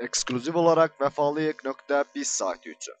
Ekskluziv olarak vefalıyık.biz saati üçün.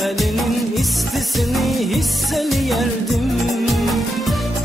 Elinin istisini hisseliyerdim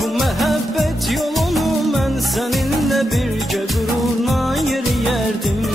Bu mehabbet yolunu ben seninle birce gururla yeriyerdim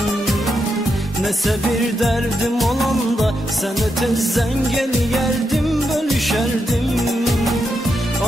Nese bir derdim olanda sana tezden geliyerdim bölüşerdim.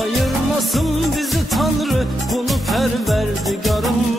Ayırmasın bizi Tanrı bunu perverdigarımla diliyerdim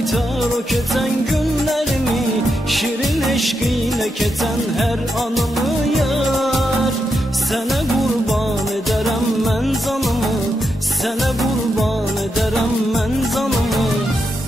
Mene qaytar o keten günlerimi Şirin eşkiyle keten her anımı yar. Sene kurban ederem ben zanımı Sene kurban ederem ben zanımı.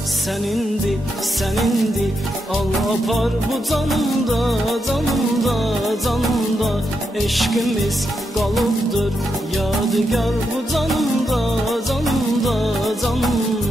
Senindi, senindi Al apar bu canımda, canımda, canımda. Eşkimiz kalıptır Yadigar bu canımda, canımda, canımda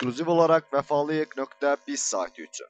Ekskluziv olarak vefalıyık.biz saati üçün.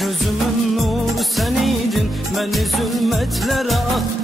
Gözümün nuru seniydin Beni zulmetlere attın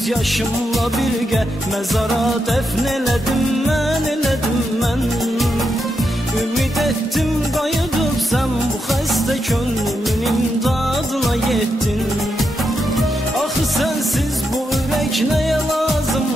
Seni gözyaşımla birge Mezara defneledim ben eledim ben. Ümid ettim qayıdıb sen bu xəstə könlümün imdadına yettin. Axı sensiz bu ürək nəyə lazım?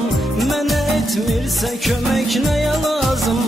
Mənə etmirsə kömək nəyə lazım?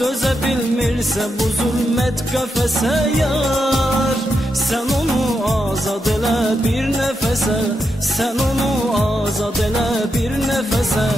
Dözə bilmirsə bu zulmət qəfəsə yar Sən onu azad elə bir nəfəsə Sən onu azad elə bir nəfəsə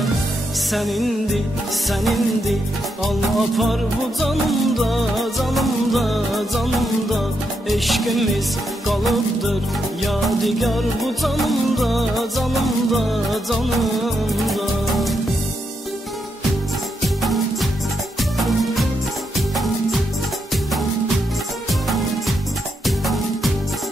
Sən indi, sən indi. Al apar bu canımda, canımda, canımda. Eşkimiz kalıptır Yadigar bu canımda, canımda, canımda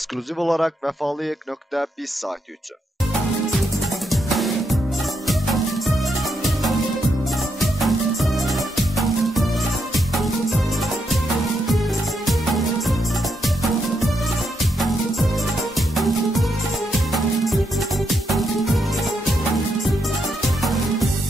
Ekskluziv olarak vefalıyık.biz saati üçün.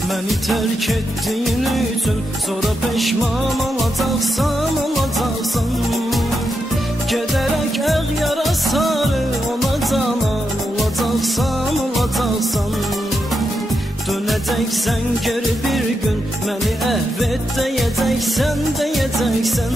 Məni tərk etdiyin üçün Sonra peşman olacaqsan Dönəcəksən geri bir gün. Məni əhv et deyəcəksən, deyəcəksən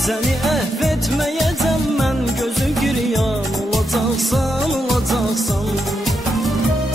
Səni əhv etməyəcəm mən Gözü giryan olacaqsan, olacaqsan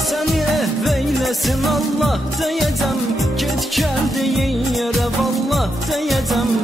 Səni əhv eyləsin Allah deyəcəm Get gəldiyin yerə vallah deyəcəm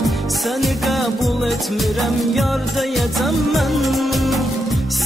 Səni qəbul etmirəm yar deyəcəm mən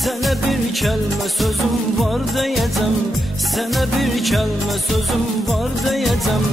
Sənə bir kəlmə sözüm var deyəcəm Sənə bir kəlmə sözüm var deyəcəm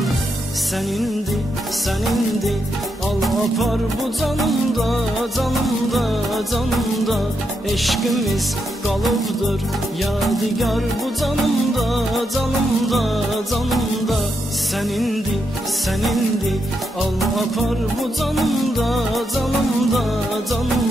Senindi, senindi Al apar bu canımda, canımda, canımda. Eşkimiz kalıbdır Yadigar bu canımda, canımda, canımda. Senindi, senindi Al apar bu canımda, canımda, canımda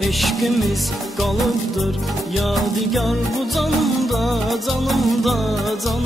Eşkimiz kalıbdır Yadigar bu canımda, canımda, canımda